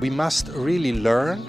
We must really learn,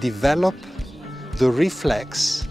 develop the reflex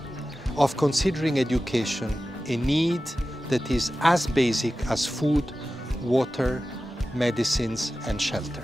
of considering education a need that is as basic as food, water, medicines and shelter.